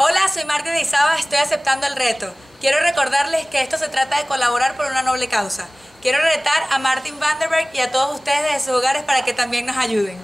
Hola, soy Marta de Izaba, estoy aceptando el reto. Quiero recordarles que esto se trata de colaborar por una noble causa. Quiero retar a Martin Vanderberg y a todos ustedes de sus hogares para que también nos ayuden.